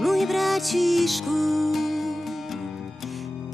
Mój braciszku,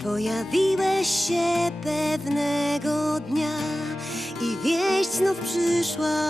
pojawiłeś się pewnego dnia i wieść znów przyszła,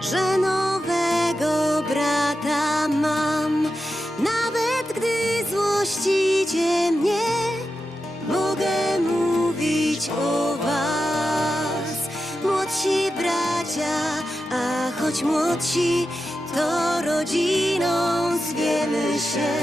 że nowego brata mam. Nawet gdy złościcie mnie, mogę mówić o. Młodsi bracia, a choć młodsi, to rodziną zwiemy się.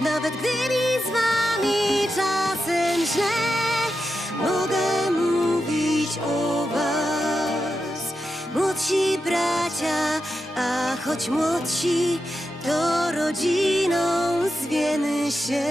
Nawet gdy mi z wami czasem źle, mogę mówić o was. Młodsi bracia, a choć młodsi, to rodziną zwiemy się.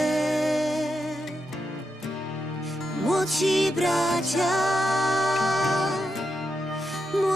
Młodsi bracia,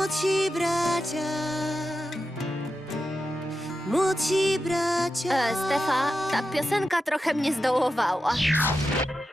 młodsi bracia, młodsi bracia. E, Stefa, ta piosenka trochę mnie zdołowała.